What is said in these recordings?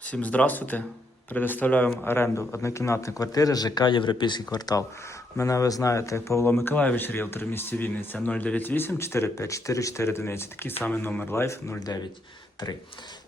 Всім здравствуйте. Предоставляю оренду однокімнатної квартири ЖК Європейський квартал. Мене ви знаєте як Павло Миколаївич, ріелтор в місті Вінниця 098 45 44 одиниці. Такий самий номер Лайф 093.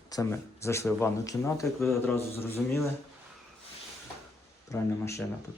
Це ми зайшли в ванну кімнату, як ви одразу зрозуміли. Правильна машина тут.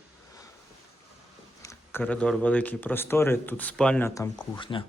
Коридор великий просторий, тут спальня, там кухня.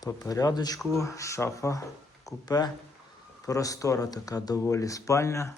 По порядочку, шафа, купе. Простора така доволі спальня,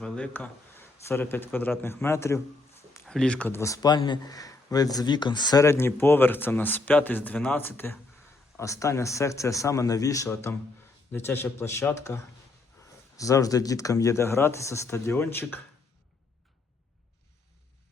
велика, 45 квадратних метрів, ліжко двоспальне, вид з вікон, середній поверх, це у нас з 5 з 12. Остання секція саме новіша, там дитяча площадка. Завжди діткам є де гратися, стадіончик.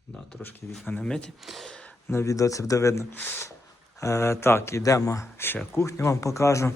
Да, трошки вікна не миті. На відео це буде видно. Е, так, ідемо ще кухню вам покажу.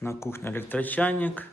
На кухні електрочайник,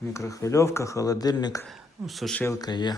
мікрохвильовка, холодильник, ну, сушилка є.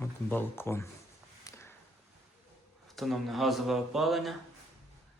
От балкон. Автономне газове опалення,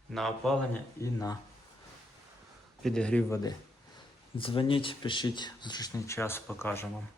на опалення і на підігрів води. Дзвоніть, пишіть, зручний час покажемо вам.